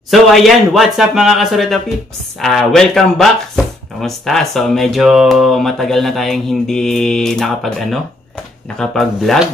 So ayan, what's up mga kasurata pips? Ah, welcome back. Kamusta? So medyo matagal na tayong hindi nakapag ano, nakapag-vlog.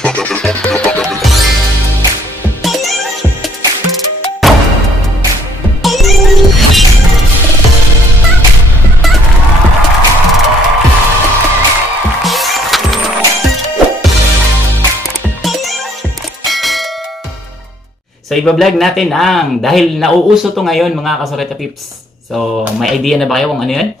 So iba-vlog natin ang dahil nauuso to ngayon mga kasureta pips. So may idea na ba kayo kung ano 'yun?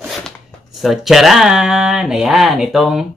So charan! Ayan, itong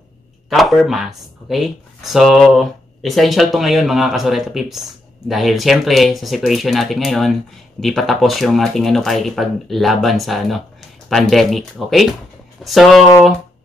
copper mask. Okay? So essential to ngayon mga kasureta pips. Dahil siyempre sa situation natin ngayon, hindi pa tapos yung ating ano pakikipaglaban sa ano pandemic. Okay? So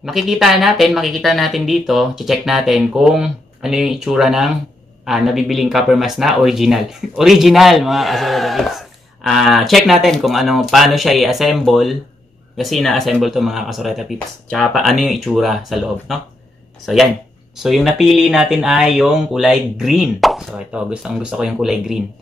makikita natin, makikita natin dito, check natin kung ano yung itsura ng ah, nabibiling copper mask na original. original mga kasurata pips. Ah, check natin kung ano paano siya i-assemble kasi na-assemble to mga kasurata pips. Tsaka pa ano yung itsura sa loob, no? So yan. So yung napili natin ay yung kulay green. So ito, gusto gusto ko yung kulay green.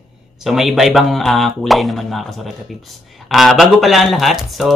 So may iba-ibang ah, kulay naman mga kasurata pips. Ah, bago pala ang lahat, so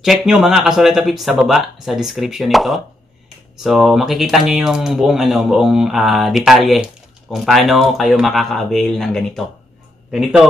check nyo mga kasurata pips sa baba sa description nito. So makikita nyo yung buong ano, buong ah, detalye kung paano kayo makaka-avail ng ganito. Ganito.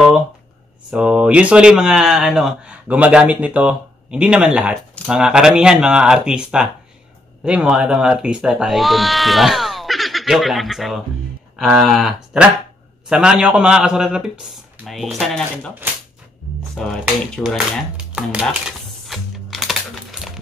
So, usually mga ano, gumagamit nito, hindi naman lahat, mga karamihan mga artista. Kasi mga mga artista tayo dun, di ba? Joke lang. So, ah, tara. Samahan niyo ako mga kasurata pips. May buksan na natin to. So, ito yung itsura niya ng box.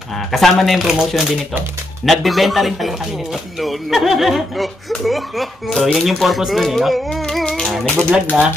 Ah, kasama na yung promotion din ito. Nagbebenta rin talaga kami nito. No, no, no, no. So, yun yung purpose nun eh, no? Ah, nagbo-vlog na,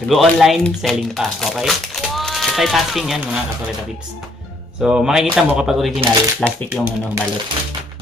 nag-online selling pa, okay? Multitasking yan, mga kasureta tips. So, makikita mo kapag original, plastic yung ano, balot.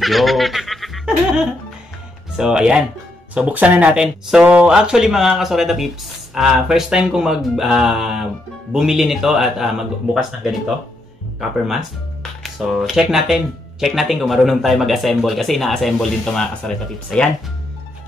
Joke! so, ayan. So, buksan na natin. So, actually, mga kasureta tips, ah, first time kong mag, ah, bumili nito at ah, magbukas ng ganito, copper mask. So, check natin. Check natin kung marunong tayo mag-assemble kasi na-assemble din to mga kasareta tips. Ayan.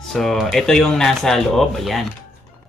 So, ito yung nasa loob. Ayan.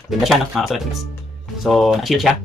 Ganda siya, no? Mga kasareta tips. So, na-shield siya.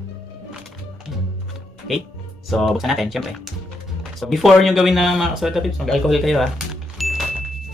Okay. So, buksan natin, syempre. So, before nyo gawin na mga kasareta tips, mag-alcohol kayo, ha?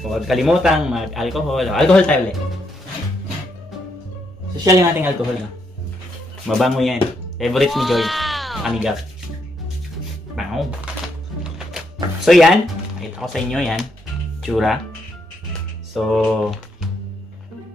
Huwag kalimutang mag-alcohol. Alcohol tayo ulit. Social yung ating alcohol, no? Mabango yan. Favorite ni Joy. Amigap. Bango. So yan, nakita ko sa inyo yan, itsura. So,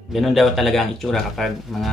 ganun daw talaga ang itsura kapag mga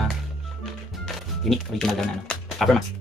unique, original daw na ano, copper mask.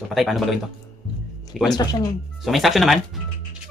So, patay, paano ba gawin to? To. Instruction yun. So, may instruction naman.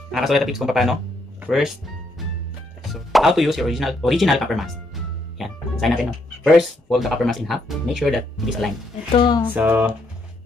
Nakakasulat na tips kung paano. First, so, how to use your original original copper mask. Yan, sign natin. No? First, fold the copper mask in half. Make sure that it is aligned. Ito. So,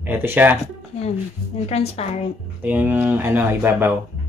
eto siya. Yan. Yung transparent. Ito yung ano, ibabaw.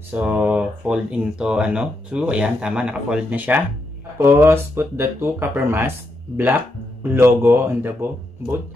So, fold into ano, two. Ayan, tama. Naka-fold na siya. Tapos, put the two copper mask, black logo on the bo both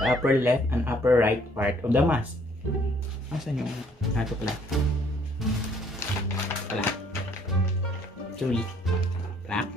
the upper left and upper right part of the mask. Asan yung, pala. Pala. Three. Black.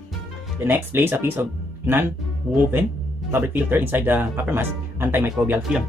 The next, place a piece of non-woven fabric filter inside the copper mask antimicrobial film.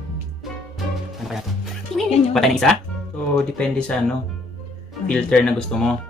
Ano kaya? Yan yun. Patay ng isa? So, depende sa ano, filter na gusto mo.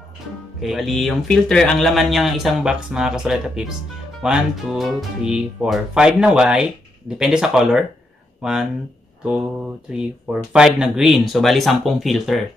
Okay. Bali, yung filter, ang laman niyang isang box, mga kasuleta pips, 1, 2, 3, 4, 5 na white, depende sa color. 1, 2, 3, 4, 5 na green. So, bali, 10 filter.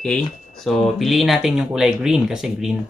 Okay? So, piliin natin yung kulay green kasi green.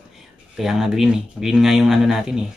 Kaya nga green eh. Green nga yung ano natin eh.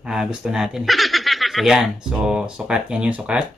Ah, gusto natin eh. So, yan. So, sukat. Yan yung sukat.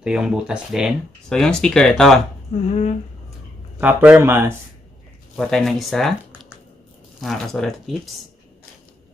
Ito yung butas din. So, yung sticker, ito Mhm. copper mask. Kuha tayo ng isa. Mga kasulat tips.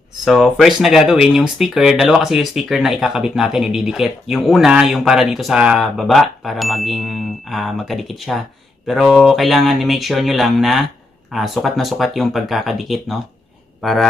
So, first na gagawin, yung sticker, dalawa kasi yung sticker na ikakabit natin, ididikit. Yung una, yung para dito sa baba, para maging ah, magkadikit siya. Pero, kailangan i-make sure nyo lang na ah, sukat na sukat yung pagkakadikit, no? Para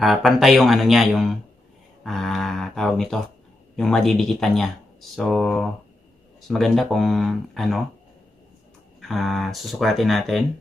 ah, pantay yung ano niya, yung ah, tawag nito, yung madidikitan niya. So, mas maganda kung ano, Ah, susukatin natin.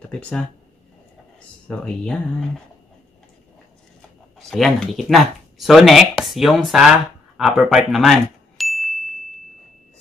Ito pips. So, ayan. So, ayan, nadikit na. So, next, yung sa upper part naman.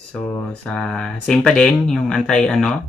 So, sa same pa din, yung anti ano.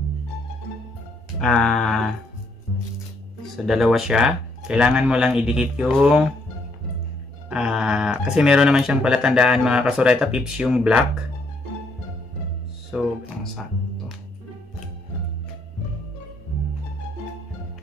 Ah, so dalawa siya. Kailangan mo lang idikit yung ah, kasi meron naman siyang palatandaan mga kasureta pips yung black. So, ang sakto.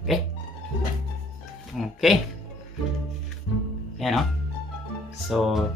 Okay. Okay. Yan o. So,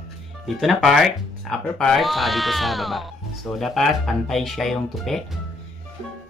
dito na part, sa upper part, saka dito sa baba. So, dapat pantay siya yung tupi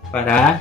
para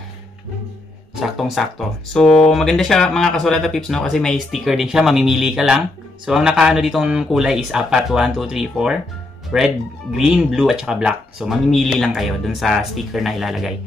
saktong-sakto. So, maganda siya mga kasulata pips, no? Kasi may sticker din siya, mamimili ka lang. So, ang nakaano ditong kulay is apat, 1, 2, 3, 4. Red, green, blue, at saka black. So, mamimili lang kayo dun sa sticker na ilalagay.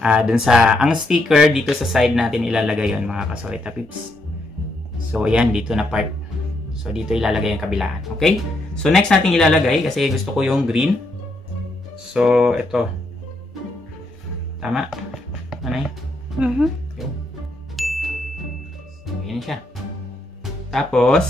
Ah, dun sa, ang sticker dito sa side natin ilalagay yon mga kasulata pips. So, ayan, dito na part. So, dito ilalagay yung kabilaan. Okay? So, next natin ilalagay, kasi gusto ko yung green. So, ito. Tama? Ano yun? Mhm. Yun. So, yan siya. Tapos,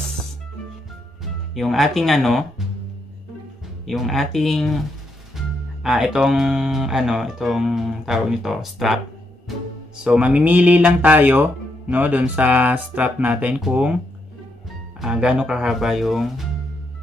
yung ating ano, yung ating, ah, itong, ano, itong tawag nito, strap. So, mamimili lang tayo, no, dun sa strap natin kung ah, gaano kahaba yung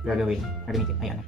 gagawin. Gagamitin. Ayan.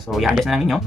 So, i-adjust na lang ninyo.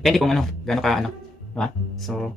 Depende kung ano, gaano ka, ano, diba? So,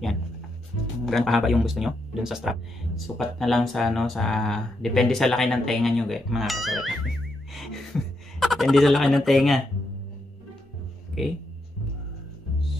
yan. Gaano kahaba yung gusto nyo dun sa strap. Sukat na lang sa, ano, sa, depende sa laki ng tenga guys, mga kasulat. depende sa laki ng tenga. Okay?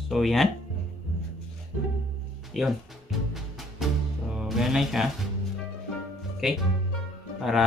So, yan. Yun. So, ganyan lang siya. Okay? Para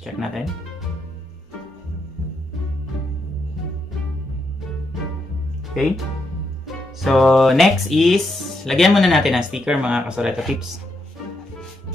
check natin. Okay? So, next is, lagyan muna natin ng sticker mga kasoleta tips.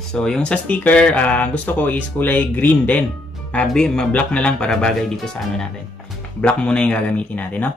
So, yung sa sticker, ah, gusto ko is kulay green din. Habi, ma-black na lang para bagay dito sa ano natin. Black muna yung gagamitin natin, no?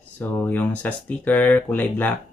So, yung sa sticker, kulay black.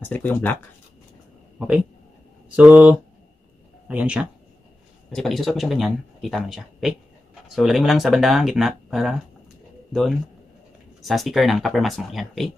Mas ko yung black. Okay? So, ayan siya. Kasi pag isusot mo siya ganyan, kita mo siya. Okay? So, lagay mo lang sa bandang gitna para doon sa sticker ng copper mask mo. Yan, okay?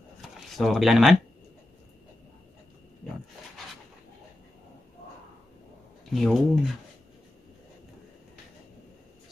So, kabila naman. Yun. Yun.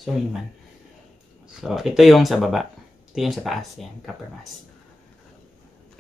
So, yun man. So, ito yung sa baba. Ito yung sa taas. Yan, copper mask.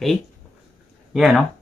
Okay? Yan, no?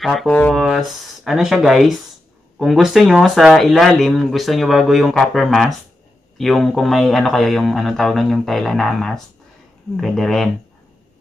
Tapos, ano siya guys? Kung gusto nyo sa ilalim, gusto nyo bago yung copper mask, yung kung may ano kayo, yung ano tawag nun, yung tela na mask, pwede rin.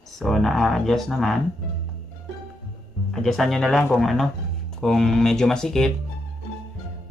So, na-adjust naman. Adjustan nyo na lang kung ano, kung medyo masikip.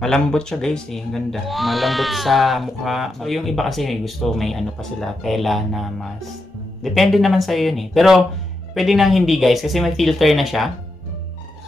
Malambot siya guys eh, ang ganda. Malambot sa mukha. So, yung iba kasi may gusto, may ano pa sila, tela na mask. Depende naman sa yun eh. Pero, pwede nang hindi guys, kasi may filter na siya.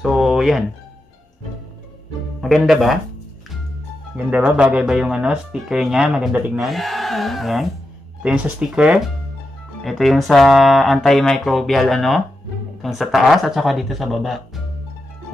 So, yan. Maganda ba? Maganda ba? Bagay ba yung ano, sticker niya? Maganda tignan? Ayan. Ito yung sa sticker. Ito yung sa antimicrobial ano. Itong sa taas at saka dito sa baba.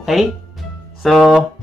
Okay? So,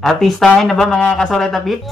artistahin na ba mga kasoleta pips?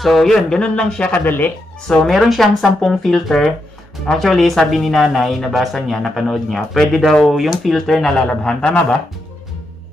So, yun. Ganun lang siya kadali. So, meron siyang 10 filter. Actually, sabi ni nanay, nabasa niya, napanood niya, pwede daw yung filter na lalabhan. Tama ba?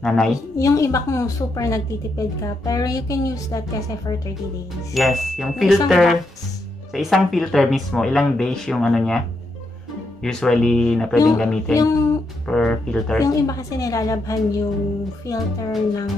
Nanay? Yung iba kung super nagtitipid ka, pero you can use that kasi for 30 days. Yes, yung isang filter, box. sa isang filter mismo, ilang days yung ano niya? Usually na pwedeng yung, gamitin Yung, per filter. yung iba kasi nilalabhan yung filter ng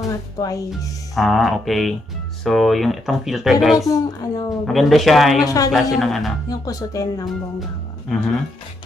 mga twice. Ah, okay. So, yung itong filter Pero guys, mong ano, maganda siya yung klase yung, ng ano. Yung kusutin ng bongga. Mhm.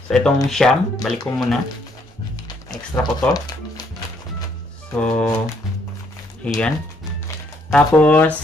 So, itong sham, balik ko muna. Extra ko to. So, ayan. Tapos,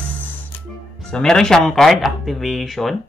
so meron siyang card activation.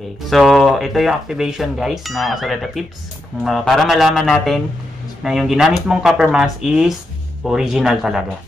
Okay. So, ito yung activation guys, mga kasoleta tips. Kung, uh, para malaman natin na yung ginamit mong copper mask is original talaga.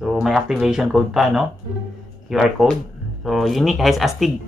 So, may activation code pa, no? QR code. So, unique as astig.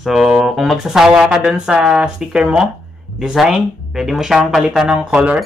So, kung magsasawa ka dun sa sticker mo, design, pwede mo siyang palitan ng color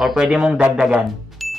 or pwede mong dagdagan.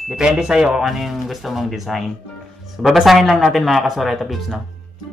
Depende sa'yo kung ano yung gusto mong design. So, babasahin lang natin mga kasoreta pips, no?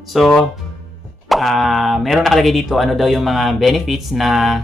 So, ah meron nakalagay dito ano daw yung mga benefits na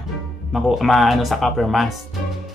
maku ma, ano sa copper mask.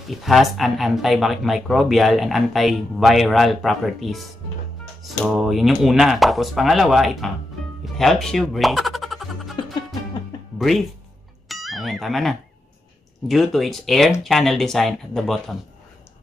It has an antimicrobial and antiviral properties. So, yun yung una. Tapos pangalawa, it, ah, it helps you breathe. breathe. Ayan, tama na. Due to its air channel design at the bottom.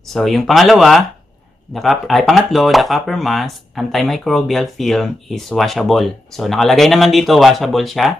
So, yung pangalawa, the copper, ay pangatlo, the copper mask antimicrobial film is washable. So, nakalagay naman dito, washable siya.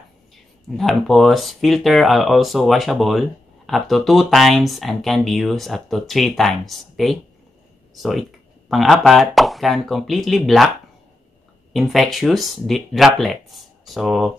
Tapos, filter are also washable up to 2 times and can be used up to 3 times. Okay? So, it, pang-apat, it can completely block infectious droplets. So,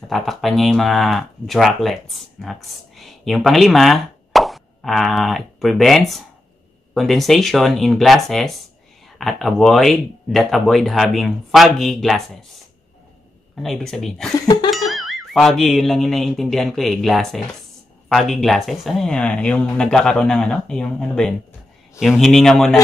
natatakpan niya yung mga droplets. Next. Yung panglima, uh, it prevents condensation in glasses at avoid that avoid having foggy glasses. Ano ibig sabihin? foggy, yun lang yung naiintindihan ko eh, glasses. Foggy glasses? Ano yun? Yung nagkakaroon ng ano? Yung ano ba yun? Yung hininga mo na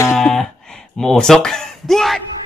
muusok? What?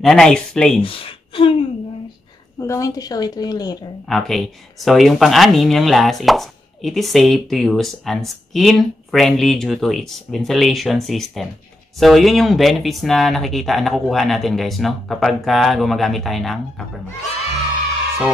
na na-explain. Oh. I'm going to show it to you later. Okay. So, yung pang-anim, yung last, it's, it is safe to use and skin-friendly due to its ventilation system. So, yun yung benefits na nakikita, nakukuha natin guys, no? Kapag ka gumagamit tayo ng copper mask. So,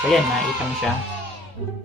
so yan, nakita mo siya.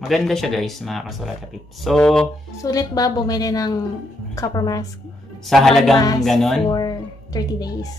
Maganda siya guys, mga kasulata pips. So, Sulit ba bumili ng copper mask? sa halagang mask ganon, For 30 days.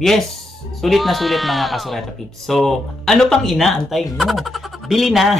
Yes, sulit na sulit mga kasureta pips. So, ano pang inaantay nyo? Bili na!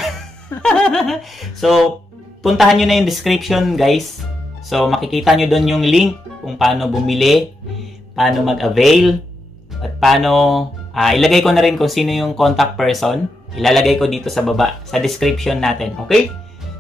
so, puntahan nyo na yung description guys. So, makikita nyo doon yung link kung paano bumili, paano mag-avail, at paano, ah, ilagay ko na rin kung sino yung contact person. Ilalagay ko dito sa baba, sa description natin. Okay?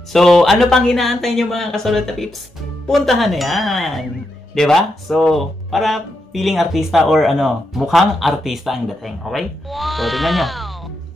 So, ano pang inaantay nyo mga kasureta pips? Puntahan na yan! ba? So, para feeling artista or ano, mukhang artista ang dating, okay? So, tingnan nyo.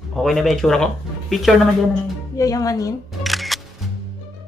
Okay na ba yung tsura ko? Picture naman dyan. ano. Yayamanin.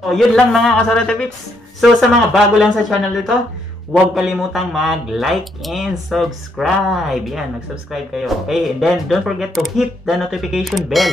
So, yun lang mga kasarata pips. So, sa mga bago lang sa channel nito, huwag kalimutang mag-like and subscribe. Yan, mag-subscribe kayo. Okay? And then, don't forget to hit the notification bell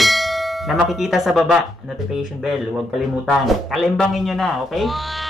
na makikita sa baba. Notification bell. Huwag kalimutan. Kalimbangin nyo na, okay?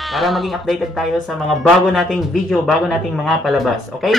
Para maging updated tayo sa mga bago nating video, bago nating mga palabas. Okay?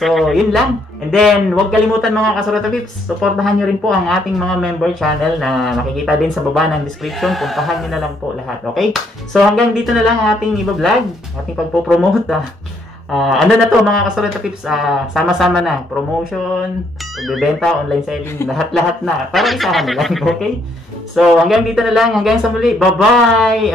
So, yun lang. And then, huwag kalimutan mga kasurata pips. Suportahan nyo rin po ang ating mga member channel na nakikita din sa baba ng description. Puntahan nyo na lang po lahat. Okay? So, hanggang dito na lang ang ating iba-vlog. Ating pagpo-promote. Ah. Ah, ano na to mga kasurata pips, ah, sama-sama na. Promotion, pagbebenta, online selling, lahat-lahat na. Para isahan na lang, okay? So, hanggang dito na lang. Hanggang sa muli. Bye-bye!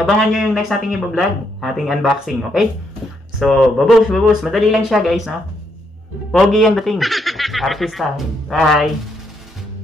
Abangan nyo yung next nating iba-vlog. Ating unboxing, okay? So, babus, babus. Madali lang siya, guys, no? Pogi ang dating. Artista. Bye!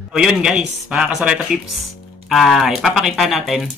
So, yun, guys. Mga kasareta tips. Ah, ipapakita natin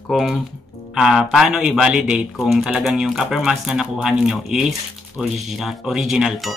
kung ah, paano i-validate kung talagang yung copper mask na nakuha ninyo is original, original po.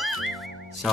So,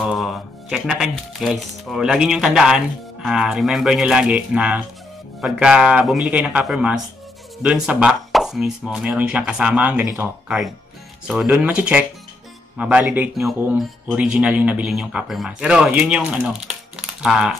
check natin, guys. So, lagi nyo tandaan, ah, remember nyo lagi na pagka bumili kayo ng copper mask, doon sa box mismo, meron siyang kasama ang ganito, card. So, doon machi-check, ma-validate nyo kung original yung nabili nyong copper mask. Pero, yun yung ano, ah,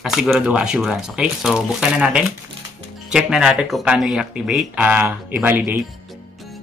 kasigurado assurance, okay? So, buksan na natin. Check na natin kung paano i-activate, ah, i-validate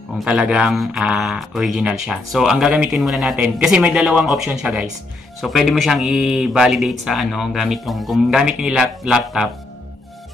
kung talagang ah, original siya. So, ang gagamitin muna natin, kasi may dalawang option siya, guys. So, pwede mo siyang i-validate sa ano, gamit tong, kung gamit yung lap- laptop,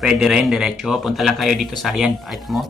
pwede rin, diretso. Punta lang kayo dito sa, yan, pakita mo.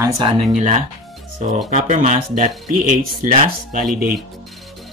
Han, sa ano nila. So, coppermask.ph slash validate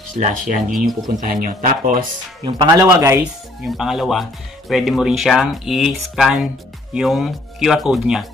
slash yan. Yun yung pupuntahan nyo. Tapos, yung pangalawa guys, yung pangalawa, pwede mo rin siyang i-scan yung QR code niya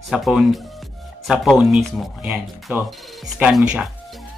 sa phone sa phone mismo. Ayan. So, scan mo siya.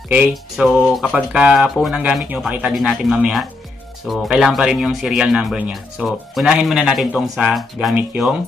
Okay? So, kapag ka phone ang gamit nyo, pakita din natin mamaya. So, kailangan pa rin yung serial number niya. So, unahin muna natin tong sa gamit yung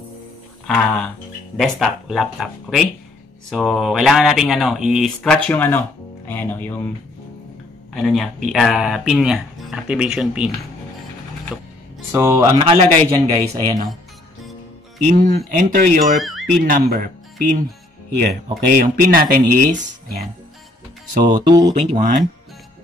ah, desktop, laptop. Okay? So, kailangan nating ano, i-scratch yung ano, ayan o, yung ano niya, pi- ah, pin niya, activation pin. So, so ang nakalagay dyan guys, ayan o, in, enter your pin number, pin here. Okay, yung pin natin is, ayan, so 221,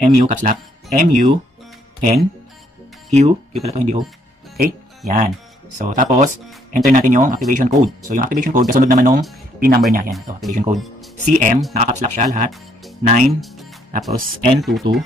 MU caps lock, MU, N, Q, Q pala to, hindi O. Okay? Yan. So, tapos, enter natin yung activation code. So, yung activation code, kasunod naman nung pin number niya. Yan, ito, activation code. CM, naka-caps lock siya lahat. 9, tapos N22,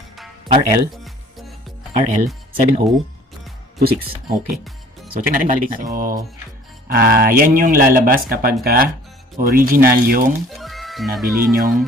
RL, RL, 7026. Okay. So, check natin, validate natin. So, ah yan yung lalabas kapag ka original yung nabili nyong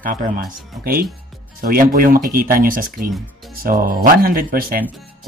copper mask. Okay? So, yan po yung makikita nyo sa screen. So, 100%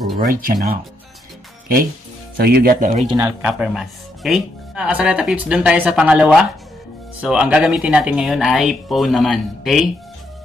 original. Okay? So, you get the original copper mask. Okay? Uh, Asaleta Pips, dun tayo sa pangalawa. So, ang gagamitin natin ngayon ay phone naman. Okay?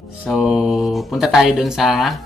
So, punta tayo dun sa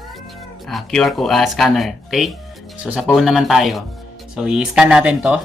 ah, QR code ah, scanner. Okay? So, sa phone naman tayo. So, i-scan natin to.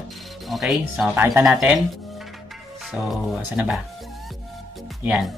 Okay? So, pakita natin. So, asa na ba? Yan.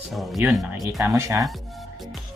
So, yun. Nakikita mo siya.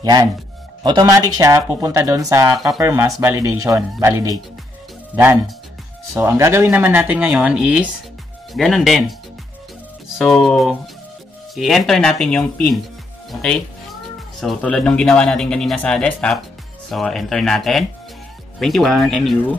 Yan. Automatic siya. Pupunta doon sa copper mask validation. Validate. Done. So, ang gagawin naman natin ngayon is ganun din. So, i-enter natin yung pin. Okay? So, tulad nung ginawa natin kanina sa desktop. So, enter natin. 21 MU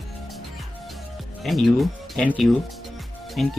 MU 10Q NQ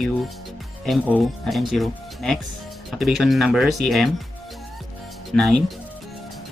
MO ah, M0 next activation number CM 9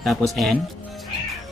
tapos N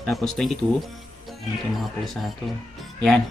tapos 22 ano itong mga pulsa to yan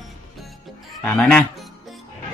tama na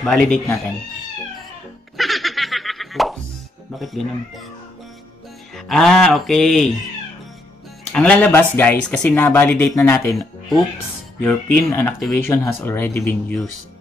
validate natin oops bakit ganun ah okay ang lalabas guys kasi na-validate na natin oops your pin and activation has already been used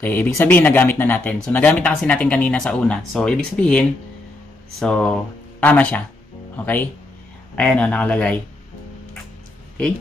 Okay, ibig sabihin nagamit na natin. So nagamit na kasi natin kanina sa una. So ibig sabihin so tama siya. Okay? Ayan o, nakalagay. Okay?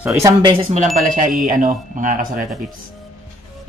So isang beses mo lang pala siya i ano, mga kasareta pips.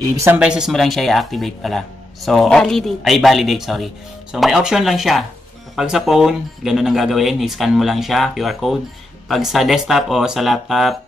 Isang beses mo lang siya i-activate pala. So Validate. ay validate, sorry. So may option lang siya. Pag sa phone, ganun ang gagawin, i-scan mo lang siya, QR code. Pag sa desktop o sa laptop,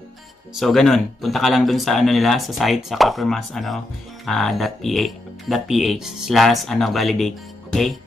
So, ganun. Punta ka lang dun sa ano nila, sa site, sa coppermass, ano, uh, .ph, .ph slash, ano, validate. Okay?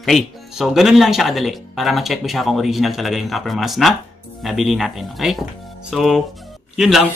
Okay. So, ganun lang siya kadali. Para ma-check mo siya kung original talaga yung coppermass na nabili natin. Okay? So, yun lang.